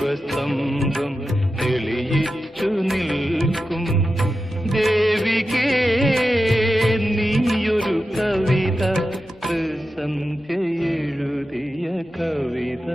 ദീപസ്തംഭം തെളിയിച്ചു നിൽക്കും. ദേവികേ നീയൊരു കവിത സന്ധ്യ എഴുതിയ കവിത.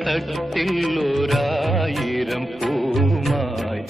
തട്ടിൽ ഒരായിരം പൂമായി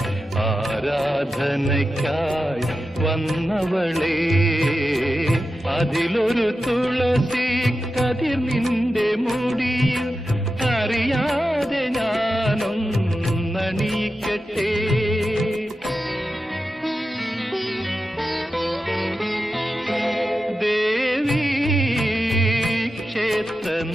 ആരാധനയ്ക്കായി വന്നവളെ അതിലൊരു തുളസി കതിർ നിന്റെ മുടിയിൽ അറിയാതെ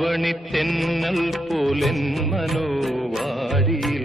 ആവണി തെന്നൽ മനോവാരിയിൽ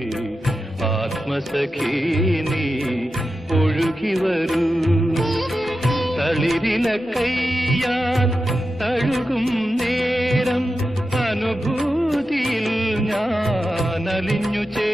ആത്മസഖീ ആത്മസഖീനി ഒഴുകി വരൂ. തളിരില കയ്യാൽ തഴുകും നേരം അനുഭൂതിയിൽ ഞാൻ അലിഞ്ഞു ചേരും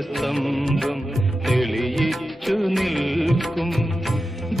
ദീപസ്തംഭം തെളിയിച്ചു നിൽക്കും.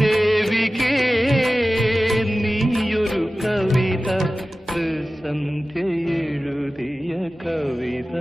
ദേവികേ നീയൊരു കവിത സന്ധ്യ എഴുതിയ കവിത.